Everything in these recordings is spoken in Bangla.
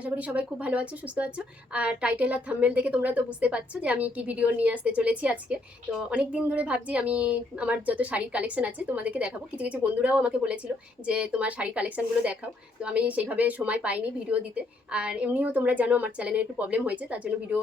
আশা করি সবাই খুব ভালো আছো, সুস্থ আছো। আর টাইটেল আর থাম্বেল দেখে তোমরা তো বুঝতে পারছ যে আমি কি ভিডিও নিয়ে আসতে চলেছি আজকে। তো অনেক দিন ধরে ভাবছি আমি আমার যত শাড়ির কালেকশন আছে তোমাদেরকে দেখাবো। কিছু কিছু বন্ধুরাও আমাকে বলেছিল যে তোমার শাড়ির কালেকশনগুলো দেখাও। তো আমি সেইভাবে সময় পাইনি ভিডিও দিতে। আর এমনিও তোমরা জানো আমার চ্যানেলে একটু প্রবলেম হয়েছে, তার জন্য ভিডিও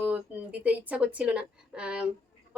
দিতে ইচ্ছা করছিল না।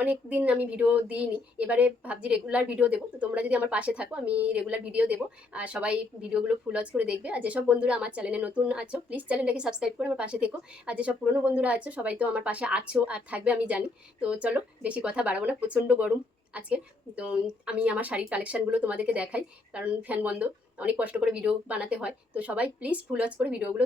অনেক দিন আমি ভিডিও দিইনি। এবারে ভাবছি রেগুলার ভিডিও দেবো। তো তোমরা যদি আমার পাশে থাকো, আমি রেগুলার ভিডিও দেবো। আর সবাই ভিডিওগুলো ফুল ওয়াচ করে দেখবে। আর যেসব বন্ধুরা আমার চ্যানেলে নতুন আছো প্লিজ চ্যানেলটাকে সাবস্ক্রাইব করে আমার পাশে থেকো। আর যেসব পুরনো বন্ধুরা আছো, সবাই তো আমার পাশে আছো আর থাকবে আমি জানি। তো চলো, বেশি কথা বাড়াবো না, প্রচণ্ড গরম আজকে। তো আমি আমার শাড়ির কালেকশানগুলো তোমাদেরকে দেখাই, কারণ ফ্যান বন্ধ, অনেক কষ্ট করে ভিডিও বানাতে হয়। তো সবাই প্লিজ ফুল ওয়াচ করে ভিডিওগুলো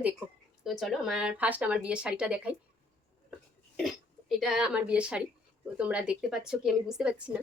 দেখো। তো চলো, আমার ফার্স্ট আমার বিয়ের শাড়িটা দেখাই। এটা আমার বিয়ের শাড়ি। তো তোমরা দেখতে পাচ্ছ কি আমি বুঝতে পারছি না।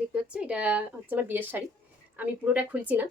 দেখতে পাচ্ছ? এটা হচ্ছে আমার বিয়ের শাড়ি। আমি পুরোটা খুলছি না।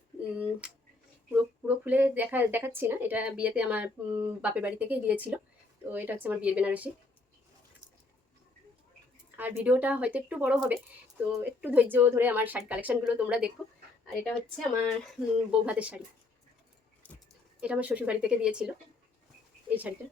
পুরো পুরো খুলে দেখা দেখাচ্ছি না। এটা বিয়েতে আমার বাপের বাড়ি থেকেই দিয়েছিল তো এটা হচ্ছে আমার বিয়ের বেনারসি। আর ভিডিওটা হয়তো একটু বড় হবে। তো একটু ধৈর্য ধরে আমার শাড়ি কালেকশানগুলো তোমরা দেখো। আর এটা হচ্ছে আমার উম, বউ ভাতের শাড়ি। এটা আমার শ্বশুরবাড়ি থেকে দিয়েছিল এই শাড়িটা।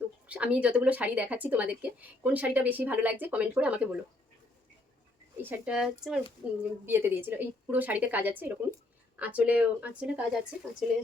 তো আমি যতগুলো শাড়ি দেখাচ্ছি তোমাদেরকে, কোন শাড়িটা বেশি ভালো লাগছে কমেন্ট করে আমাকে বলো। এই শাড়িটা হচ্ছে আমার বিয়েতে দিয়েছিল। এই পুরো শাড়িতে কাজ আছে এরকম। আঁচলে আঁচলে কাজ আছে, আঁচলে।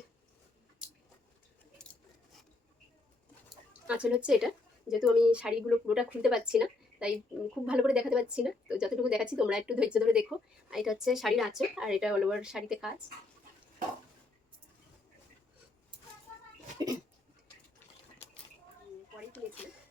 আঁচল হচ্ছে এটা। যেহেতু আমি শাড়িগুলো পুরোটা খুলতে পারছি না, তাই খুব ভালো করে দেখাতে পারছি না। তো যতটুকু দেখাচ্ছি তোমরা একটু ধৈর্য ধরে দেখো। আর এটা হচ্ছে শাড়ির আঁচল, আর এটা অল ওভার শাড়িতে কাজ।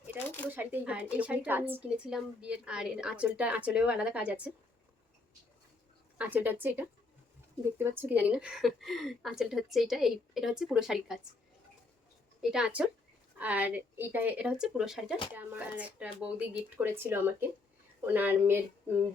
এটাও পুরো শাড়িতেই আর এই শাড়িটা আমি কিনেছিলাম বিয়ের আর এর আঁচলটা আঁচলেও আলাদা কাজ আছে। আঁচলটা হচ্ছে এটা। দেখতে পাচ্ছ কি জানি না। আঁচলটা হচ্ছে এটা এই এটা হচ্ছে পুরো শাড়ির কাজ। এটা আঁচল। আর এইটা এটা হচ্ছে পুরো শাড়িটা। এটা আমার একটা বৌদি গিফট করেছিল আমাকে। ওনার মেয়ের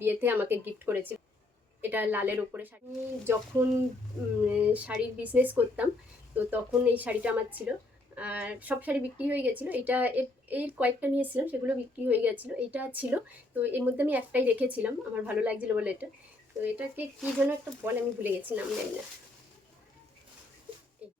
বিয়েতে আমাকে গিফট করেছিল। এটা লালের উপরে শাড়ি। যখন শাড়ির বিজনেস করতাম তো তখন এই শাড়িটা আমার ছিল। আর সব শাড়ি বিক্রি হয়ে গেছিল। এটা এর কয়েকটা নিয়েছিলাম সেগুলো বিক্রি হয়ে গেছিল। এটা ছিল। তো এর মধ্যে আমি একটাই রেখেছিলাম। আমার ভালো লাগছিল বলে এটা। তো এটাকে কী যেন একটা বলে আমি ভুলে গেছিলাম জানি না।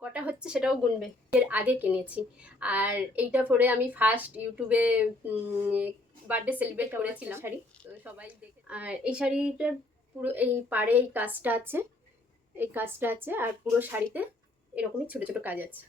কটা হচ্ছে সেটাও গুনবে। এর আগে কিনেছি। আর এইটা পরে আমি ফার্স্ট ইউটিউবে বার্থডে সেলিব্রেট করেছিলাম। শাড়ি। তো সবাই দেখে আর এই শাড়িটার পুরো এই পাড়ে এই কাজটা আছে। এই কাজটা আছে। আর পুরো শাড়িতে এরকমই ছোট ছোট কাজ আছে।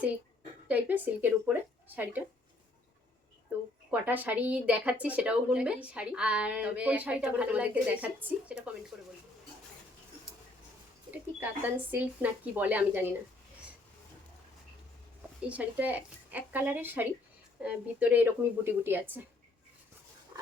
সিল্ক টাইপের সিল্কের উপরে শাড়িটা। তো কটা শাড়ি দেখাচ্ছি সেটাও গুনবে। শাড়ি? আর কোন শাড়িটা ভালো লাগছে দেখাচ্ছি। সেটা কমেন্ট করে বলবে এটা কি কাতান সিল্ক না কি বলে আমি জানি না। এই শাড়িটা এক কালারের শাড়ি। ভিতরে এরকমই বুটি বুটি আছে।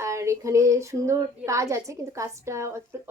আর এখানে সুন্দর কাজ আছে কিন্তু কাজটা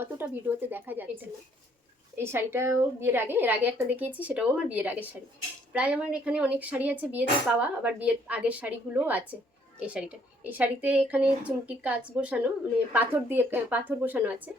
অতটা ভিডিওতে দেখা যাচ্ছে না। এই শাড়িটাও বিয়ের আগে, এর আগে একটা দেখিয়েছি, সেটাও আমার বিয়ের আগের শাড়ি। প্রায় আমার এখানে অনেক শাড়ি আছে বিয়েতে পাওয়া, আবার বিয়ের আগের শাড়িগুলোও আছে এই শাড়িটা। এই শাড়িতে এখানে চুমকি কাজ বসানো মানে পাথর দিয়ে, পাথর বসানো আছে,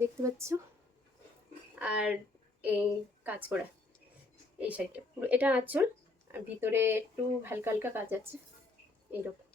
দেখতে পাচ্ছ? আর এই কাজ করা, এই শাড়িটা। পুরো এটা আঁচল, আর ভিতরে একটু হালকা হালকা কাজ আছে, এইরকম।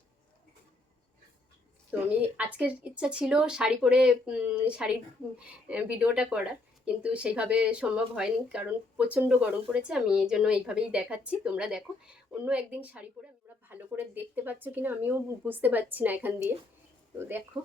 তো আমি আজকের ইচ্ছা ছিল শাড়ি পরে শাড়ির ভিডিওটা করার। কিন্তু সেইভাবে সম্ভব হয়নি, কারণ প্রচণ্ড গরম পড়েছে, আমি এই জন্য এইভাবেই দেখাচ্ছি, তোমরা দেখো। অন্য একদিন শাড়ি পরে আমরা ভালো করে দেখতে পাচ্ছ কিনা, আমিও বুঝতে পারছি না এখান দিয়ে। তো দেখো।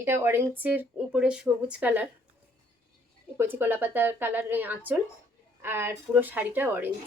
এটা অরেঞ্জের উপরে সবুজ কালার কচি কলা পাতার কালার আঁচল, আর পুরো শাড়িটা অরেঞ্জ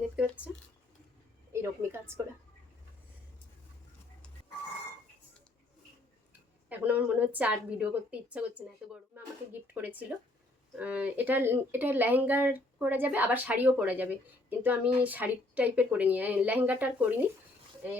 দেখতে পাচ্ছ? এইরকমই কাজ করা। এখন আমার মনে হচ্ছে আর ভিডিও করতে ইচ্ছা করছে না, এত গরম আমাকে গিফট করেছিল। এটা এটা লেহেঙ্গার করা যাবে, আবার শাড়িও পরা যাবে। কিন্তু আমি শাড়ি টাইপের করে নিয়ে লেহেঙ্গাটা করিনি।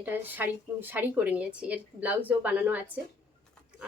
এটা শাড়ি শাড়ি করে নিয়েছি। এর ব্লাউজও বানানো আছে।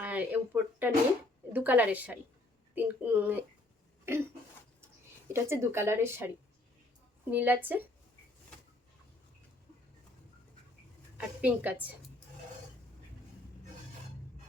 আর এর উপরটা নিয়ে দু কালারের শাড়ি। তিন এটা হচ্ছে দু কালারের শাড়ি। নীল আছে। আর পিঙ্ক আছে।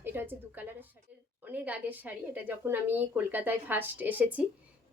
এটা হচ্ছে দু কালারের শাড়ি অনেক আগের শাড়ি। এটা যখন আমি কলকাতায় ফার্স্ট এসেছি,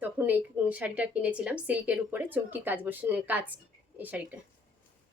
তখন এই শাড়িটা কিনেছিলাম, সিল্কের উপরে চুমকি কাজ বসে কাজ এই শাড়িটা।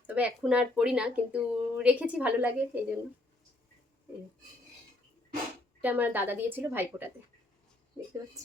তবে এখন আর পরি না, কিন্তু রেখেছি, ভালো লাগে এই জন্য। এটা আমার দাদা দিয়েছিল ভাইফোঁটাতে। দেখতে পাচ্ছ?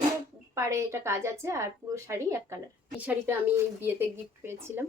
এটা পাড়ে এটা কাজ আছে, আর পুরো শাড়ি এক কালার। এই শাড়িটা আমি বিয়েতে গিফট পেয়েছিলাম।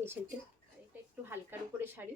এই শাড়িটা। এটা একটু হালকার উপরে শাড়ি।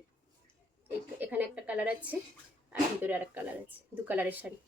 এখানে একটা কালার আছে, আর ভিতরে আর এক কালার আছে, দু কালারের শাড়ি।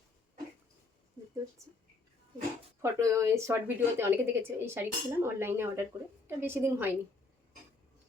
ফটো শর্ট ভিডিওতে অনেকে দেখেছে, এই শাড়ি ছিলাম অনলাইনে অর্ডার করে। এটা বেশি দিন হয়নি।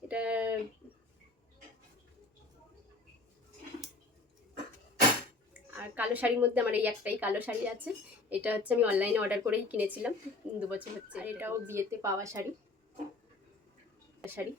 এটা আর কালো শাড়ির মধ্যে আমার এই একটাই কালো শাড়ি আছে। এটা হচ্ছে আমি অনলাইনে অর্ডার করেই কিনেছিলাম, দু বছর হচ্ছে। এটাও বিয়েতে পাওয়া শাড়ি। শাড়ি।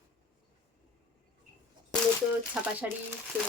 এগুলো তো ছাপা শাড়ি তো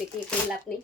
দেখে কোনো লাভ নেই।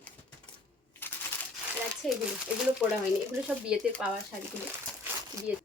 আর আছে এগুলো। এগুলো পরা হয়নি। এগুলো সব বিয়েতে পাওয়া শাড়িগুলো। বিয়ে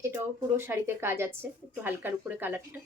এটাও পুরো শাড়িতে কাজ আছে। একটু হালকার উপরে কালারটা।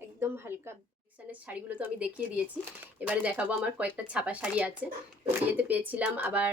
একদম হালকা ডিজাইনের শাড়িগুলো তো আমি দেখিয়ে দিয়েছি। এবারে দেখাবো আমার কয়েকটা ছাপা শাড়ি আছে। তো বিয়েতে পেয়েছিলাম আবার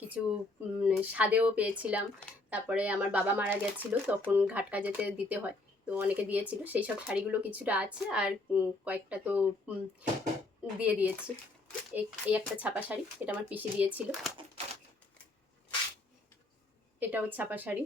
কিছু উম, স্বাদেও পেয়েছিলাম। তারপরে আমার বাবা মারা গেছিল তখন ঘাট কাজেতে দিতে হয়। তো অনেকে দিয়েছিল সেই সব শাড়িগুলো কিছুটা আছে আর কয়েকটা তো দিয়ে দিয়েছি। এই একটা ছাপা শাড়ি, এটা আমার পিসি দিয়েছিল। এটাও ছাপা শাড়ি।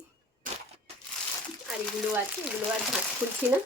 আর এগুলো আছে, এগুলো আর ঢাক খুলছি না,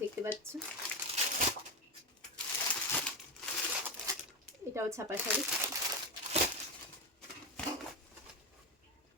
দেখতে পাচ্ছ। এটাও ছাপা শাড়ি।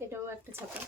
এটাও একটা ছাপা।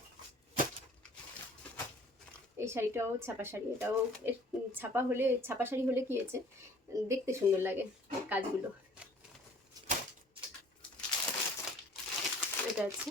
এই শাড়িটাও ছাপা শাড়ি, এটাও এর ছাপা হলে, ছাপা শাড়ি হলে কি হয়েছে? দেখতে সুন্দর লাগে কাজগুলো। এটা আছে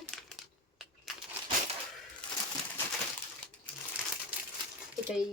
এটাই,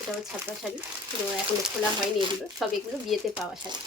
এটাও ছাপা শাড়ি। তো এখনও খোলা হয়নি এগুলো, সব এগুলো বিয়েতে পাওয়া শাড়ি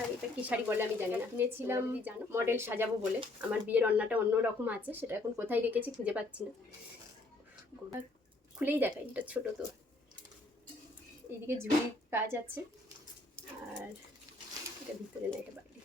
আর এটা কি শাড়ি বলে আমি জানি না। কিনেছিলাম জানো। মডেল সাজাবো বলে। আমার বিয়ের অন্যটা অন্য রকম আছে সেটা এখন কোথায় রেখেছি খুঁজে পাচ্ছি না। খুলেই দেখাই এটা ছোট তো। এইদিকে ঝুড়ির কাজ আছে আর এটা ভিতরে না এটা বাইরে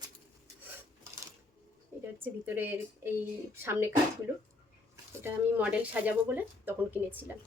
এটা হচ্ছে ভিতরের এই সামনে কাজগুলো। এটা আমি মডেল সাজাবো বলে তখন কিনেছিলাম।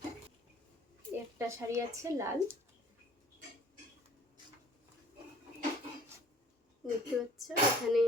একটা শাড়ি আছে লাল দেখতে পাচ্ছ? এখানে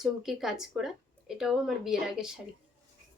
চুমকির কাজ করা। এটাও আমার বিয়ের আগের শাড়ি,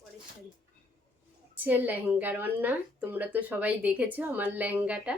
পরের শাড়ি। হচ্ছে লেহেঙ্গার অন্না তোমরা তো সবাই দেখেছ আমার লেহেঙ্গাটা।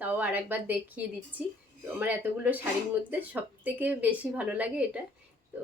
তাও আর একবার দেখিয়ে দিচ্ছি। তো আমার এতগুলো শাড়ির মধ্যে সব থেকে বেশি ভালো লাগে এটা। তো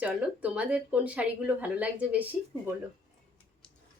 চলো, তোমাদের কোন শাড়িগুলো ভালো লাগছে বেশি? বলো।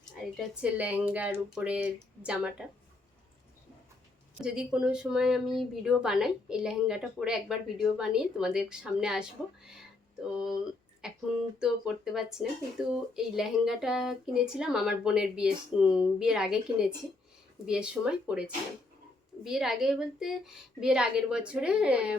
আর এটা হচ্ছে লেহেঙ্গার উপরের জামাটা। যদি কোনো সময় আমি ভিডিও বানাই, এই লেহেঙ্গাটা পরে একবার ভিডিও বানিয়ে তোমাদের সামনে আসব। তো এখন তো পড়তে পারছি না, কিন্তু এই লেহেঙ্গাটা কিনেছিলাম, আমার বোনের বিয়ে বিয়ের আগে কিনেছি, বিয়ের সময় পরেছিলাম। বিয়ের আগে বলতে বিয়ের আগের বছরে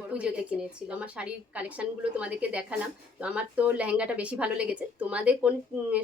পুজোতে কিনেছিল। আমার শাড়ির কালেকশানগুলো তোমাদেরকে দেখালাম। তো আমার তো লেহেঙ্গাটা বেশি ভালো লেগেছে। তোমাদের কোন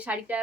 শাড়িটা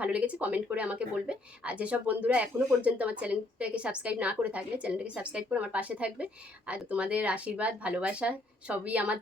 ভালো লেগেছে কমেন্ট করে আমাকে বলবে। আর যেসব বন্ধুরা এখনও পর্যন্ত আমার চ্যানেলটাকে সাবস্ক্রাইব না করে থাকলে চ্যানেলটাকে সাবস্ক্রাইব করে আমার পাশে থাকবে। আর তোমাদের আশীর্বাদ ভালোবাসা সবই আমার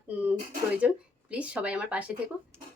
প্রয়োজন। প্লিজ সবাই আমার পাশে থেকো।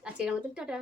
আজকের মতন টাটা।